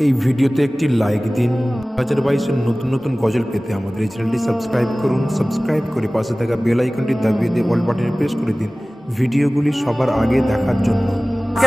এই ভিডিওতে একটি লাইক দিন। হাজার বাইশের নতুন নতুন গজল পেতে আমাদের এই চ্যানেলটি সাবস্ক্রাইব করুন। সাবস্ক্রাইব করে পাশে থাকা বেল আইকনটি দাবিয়ে দিয়ে অল বাটনে প্রেস করে দিন। ভিডিওগুলি সবার আগে দেখার জন্য।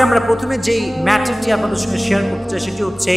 আমরা প্রথমে যেই ম্যাটারটি আপনাদের সঙ্গে শেয়ার করতে চাই, সেটি হচ্ছে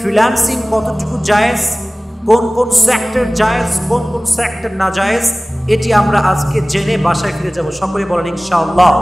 ফ্রিল্যান্সিং কতটুকু জায়েজ, কোন কোন সেক্টর জায়েজ, কোন কোন সেক্টর না জায়েজ, এটি আমরা আজকে জেনে বাসায় ফিরে যাব। সকলে বলেন, ইনশাআল্লাহ।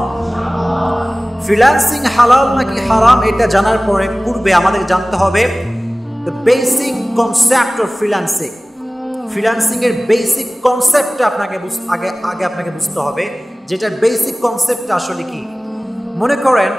ফ্রিল্যান্সিং হালাল নাকি হারাম এটা জানার পরে পূর্বে আমাদের জানতে হবে the basic concept of freelancing freelancing এর বেসিক কনসেপ্টটা আপনাকে আগে আগে আপনাকে বুঝতে হবে, যেটার বেসিক কনসেপ্টটা আসলে কি? মনে করেন,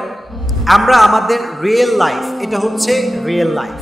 আমরা আমাদের রিয়েল লাইফ এটা হচ্ছে রিয়েল লাইফ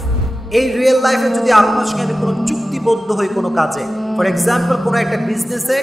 এই রিয়েল লাইফে যদি আপনার সঙ্গে কোনো চুক্তিবদ্ধ হই কোনো কাজে ফর এক্সাম্পল কোনো একটা বিজনেসে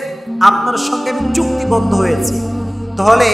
আপনার সঙ্গে আমি চুক্তিবদ্ধ হয়েছি, তাহলে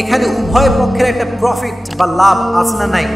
এখানে উভয় পক্ষের একটা প্রফিট বা লাভ আছে না নাই?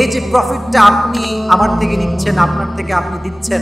এই যে প্রফিটটা আপনি আমার থেকে নিচ্ছেন, আপনার থেকে আপনি দিচ্ছেন,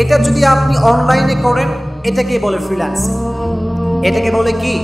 এটা যদি আপনি অনলাইনে করেন, এটাকে বলে ফ্রিল্যান্সিং এটাকে বলে কি?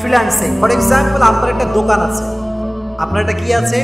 ফ্রিল্যান্সিং ফর এক্সাম্পল আপনার একটা দোকান আছে। আপনার একটা কি আছে?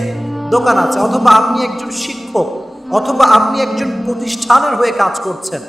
দোকান আছে। অথবা আপনি একজন শিক্ষক, অথবা আপনি একজন প্রতিষ্ঠানের হয়ে কাজ করছেন।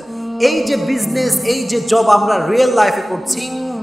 এই যে বিজনেস এই যে জব আমরা রিয়েল লাইফে করছি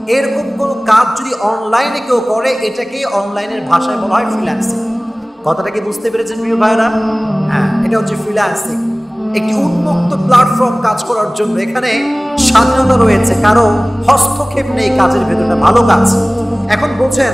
এরকম কোনো কাজ যদি অনলাইনে কেউ করে, এটাকে অনলাইনের ভাষায় বলা হয় ফ্রিল্যান্সিং কথাটা কি বুঝতে পেরেছেন প্রিয় ভাইরা হ্যাঁ এটা হচ্ছে ফ্রিল্যান্সিং একটি উন্মুক্ত প্ল্যাটফর্ম কাজ করার জন্য এখানে স্বাধীনতা রয়েছে কারও হস্তক্ষেপ নেই কাজের ভেতরটা, ভালো কাজ। এখন বলছেন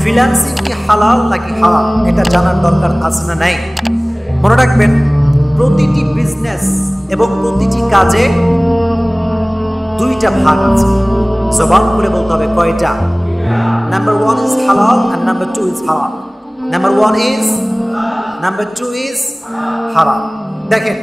ফ্রিল্যান্সিং কি হালাল নাকি হারাম? এটা জানার দরকার আছে না নাই? মনে রাখবেন, প্রতিটি বিজনেস এবং প্রতিটি কাজে দুইটা ভাগ আছে। জবান করে বলতে হবে কয়টা? নাম্বার ওয়ান ইজ হালাল আর নাম্বার টু ইজ হারাম number one is number two is হারাম দেখেন,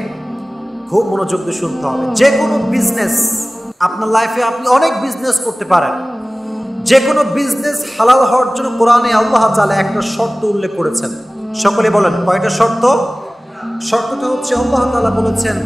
খুব মনোযোগ দিয়ে শুনতে হবে। যে কোনো বিজনেস আপনার লাইফে আপনি অনেক বিজনেস করতে পারেন। যে কোনো বিজনেস হালাল হওয়ার জন্য কোরআনে আল্লাহ তাআলা একটা শর্ত উল্লেখ করেছেন। সকলে বলেন, কয়টা শর্ত? শর্তটা হচ্ছে আল্লাহ তাআলা বলেছেন,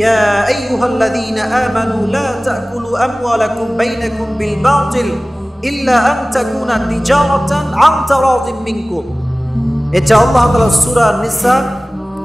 ইয়া আইয়ুহাল্লাযীনা আমানু লা তাকুলু তিজারাতান আন তারাদিন মিনকুম এটা আল্লাহ তাআলা সূরা নিসা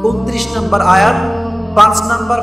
29 নম্বর আয়াত নাম্বার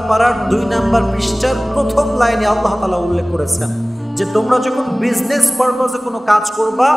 নাম্বার পৃষ্ঠার প্রথম লাইনে আল্লাহ উল্লেখ করেছেন যে তোমরা যখন বিজনেস পারপাসে কোনো কাজ করবা,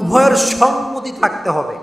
উভয়ের সম্মতি থাকতে হবে।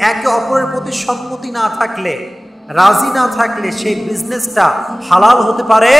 একে অপরের প্রতি সম্মতি না থাকলে, রাজি না থাকলে সেই বিজনেসটা হালাল হতে পারে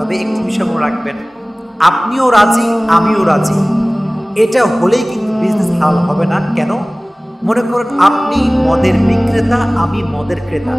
তবে একটি বিষয় মনে রাখবেন, আপনিও রাজি, আমিও রাজি। এটা হলেই কিন্তু বিজনেস হালাল হবে না। কেন? মনে করুন আপনি মদের বিক্রেতা, আমি মদের ক্রেতা।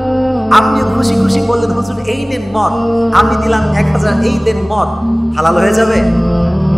আপনি খুশি খুশি বললেন, হুজুর, এই নেন মদ। আমি দিলাম এক হাজার, এই দেন মদ। হালাল হয়ে যাবে?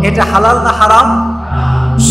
এটা হালাল না হারাম?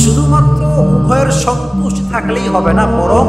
শুধুমাত্র উভয়ের সন্তুষ্টি থাকলেই হবে না, বরং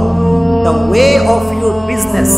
the way of your business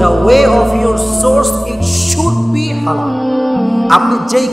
the way of your source it should be হালাল আপনি যেই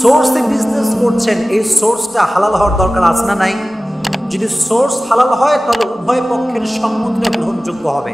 সোর্সে বিজনেস করছেন, এই সোর্সটা হালাল হওয়ার দরকার আছে না নাই? যদি সোর্স হালাল হয়, তাহলে উভয় পক্ষের সম্মতিটা গ্রহণযোগ্য হবে।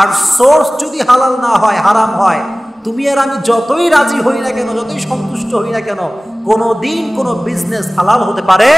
আর সোর্স যদি হালাল না হয়, হারাম হয়, তুমি আর আমি যতই রাজি হই না কেন, যতই সন্তুষ্ট হই না কেন কোনো দিন কোনো বিজনেস হালাল হতে পারে?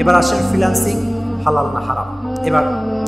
এবার আসেন ফ্রিল্যান্সিং হালাল না হারাম। এবার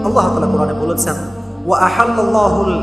আল্লাহ তাআলা কোরআনে বলেছেন, ওয়া আহাল্লাহুল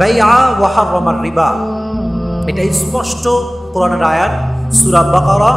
বাইআ ওয়া হারামার রিবা। এটা স্পষ্ট কোরআনের আয়াত। সূরা বাকারা,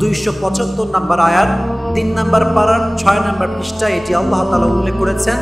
দুইশো পঁচাত্তর নাম্বার আয়াত, তিন নাম্বার পাড়ার ছয় নাম্বার পৃষ্ঠা, এটি আল্লাহ তাআলা উল্লেখ করেছেন।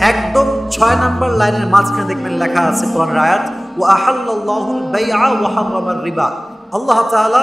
একদম ছয় নাম্বার লাইনের মাঝখানে দেখবেন লেখা আছে কোরআনের আয়াত, ওয়া আহাল্লাহুল বাইআ ওয়া হারামার রিবা। আল্লাহ তাআলা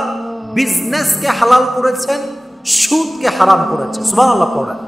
বিজনেসকে হালাল করেছেন, সুদকে হারাম করেছে সুবহানাল্লাহ পড়েন।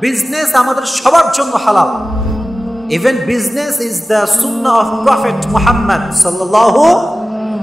বিজনেস আমাদের সবার জন্য হালাল। ইভেন বিজনেস ইজ দ্য সুন্না অফ প্রফেট মুহাম্মদ সাল্লাল্লাহু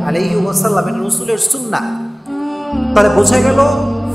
আলাইহি ওয়াসাল্লাম এর রাসূলের সুন্নাহ তাহলে বোঝা গেল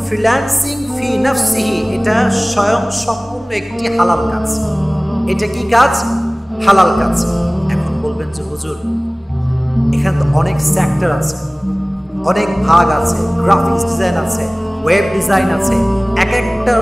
ফ্রিল্যান্সিং ফি নাফসিহি এটা স্বয়ং সম্পূর্ণ একটি হালাল কাজ। এটা কি কাজ? হালাল কাজ। এখন বলবেন যে, হুজুর, এখানে তো অনেক সেক্টর আছে, অনেক ভাগ আছে গ্রাফিক্স ডিজাইন আছে ওয়েব ডিজাইন আছে, এক একটা,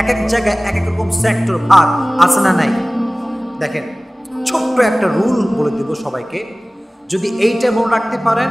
এক এক জায়গায় এক এক রকম সেক্টর ভাগ আছে না নাই? দেখেন, ছোট্ট একটা রুল বলে দেব সবাইকে, যদি এইটা মনে রাখতে পারেন,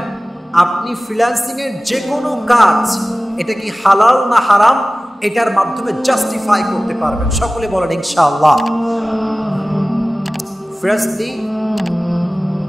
আপনি ফ্রিল্যান্সিং এর যে কোনো কাজ, এটা কি হালাল না হারাম, এটার মাধ্যমে জাস্টিফাই করতে পারবেন। সকলে বলেন, ইনশাআল্লাহ। ফার্স্টলি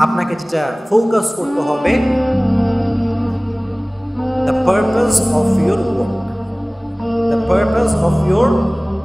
আপনাকে যেটা ফোকাস করতে হবে the purpose of your work the purpose of your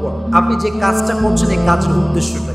work আপনি যে কাজটা করছেন, এই কাজের উদ্দেশ্যটা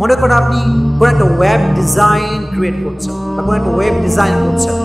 মনে করেন আপনি কোনো একটা ওয়েব ডিজাইন ক্রিয়েট করছেন বা কোনো একটা ওয়েব ডিজাইন করছেন।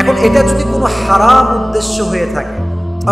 এখন এটা যদি কোনো হারাম উদ্দেশ্য হয়ে থাকে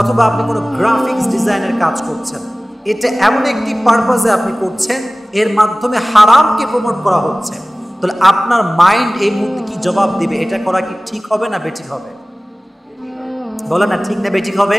অথবা আপনি কোনো গ্রাফিক্স ডিজাইনের কাজ করছেন, এটা এমন একটি পারপাসে আপনি করছেন, এর মাধ্যমে হারামকে প্রমোট করা হচ্ছে, তাহলে আপনার মাইন্ড এই মুহূর্তে কি জবাব দিবে? এটা করা কি ঠিক হবে না বেঠিক হবে? বলে না, ঠিক না বেঠিক হবে?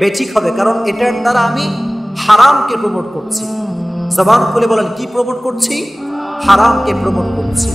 বেঠিক হবে, কারণ এটার দ্বারা আমি হারামকে প্রমোট করছি। জবান খুলে বলেন, কি প্রমোট করছি? হারামকে প্রমোট করছি।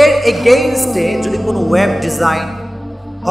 এর এগেইনস্টে যদি কোনো ওয়েব ডিজাইন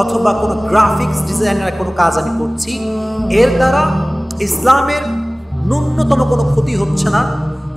অথবা কোনো গ্রাফিক্স ডিজাইনের কোনো কাজ আমি করছি, এর দ্বারা ইসলামের ন্যূনতম কোনো ক্ষতি হচ্ছে না,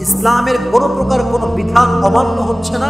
ইসলামের কোনো প্রকার কোনো বিধান অমান্য হচ্ছে না,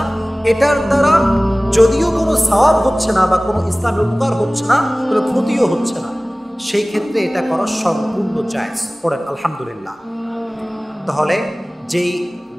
এটার দ্বারা যদিও কোনো সওয়াব হচ্ছে না বা কোনো ইসলামের উপকার হচ্ছে না, কোনো ক্ষতিও হচ্ছে না, সেই ক্ষেত্রে এটা করা সম্পূর্ণ জায়জ। পড়েন, আলহামদুলিল্লাহ। তাহলে যেই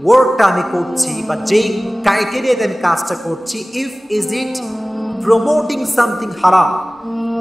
ওয়ার্কটা আমি করছি বা যেই ক্রাইটেরিয়াতে আমি কাজটা করছি if is it promoting something হারাম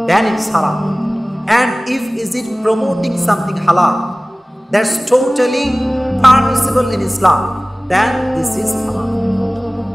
দেন ইটস হারাম and if is it promoting something হালাল that's totally permissible in Islam then this is হারাম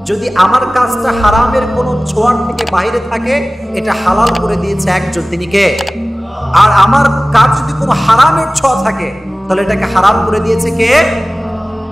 যদি আমার কাজটা হারামের কোনো ছোঁয়ার থেকে বাইরে থাকে, এটা হালাল করে দিয়েছে একজন, তিনি কে? আর আমার কাজ যদি কোনো হারামের ছোঁয়া থাকে, তাহলে এটাকে হারাম করে দিয়েছে কে?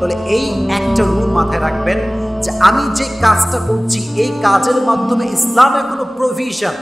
তাহলে এই একটা রুল মাথায় রাখবেন যে আমি যে কাজটা করছি, এই কাজের মাধ্যমে ইসলামের কোনো প্রভিশন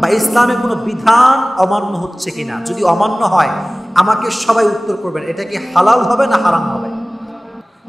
বা ইসলামের কোনো বিধান অমান্য হচ্ছে কিনা, যদি অমান্য হয়, আমাকে সবাই উত্তর করবেন, এটা কি হালাল হবে না হারাম হবে?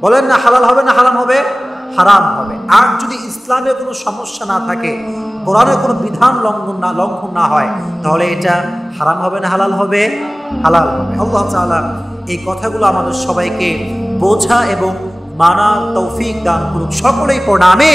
বলেন না হালাল হবে না হারাম হবে হারাম হবে। আর যদি ইসলামে কোনো সমস্যা না থাকে কোরআনের কোনো বিধান লঙ্ঘন না লঙ্ঘন না হয়, তাহলে এটা হারাম হবে না হালাল হবে? হালাল হবে। আল্লাহ তাআলা এই কথাগুলো আমাদের সবাইকে বোঝা এবং মানা তৌফিক দান করুক সকলেই প্রণামে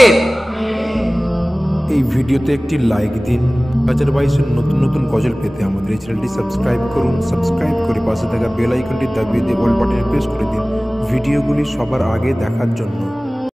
এই ভিডিওতে একটি লাইক দিন। হাজার বাইশের নতুন নতুন গজল পেতে আমাদের এই চ্যানেলটি সাবস্ক্রাইব করুন। সাবস্ক্রাইব করে পাশে থাকা বেল আইকনটি দাবিয়ে দিয়ে অল বাটনে প্রেস করে দিন। ভিডিওগুলি সবার আগে দেখার জন্য।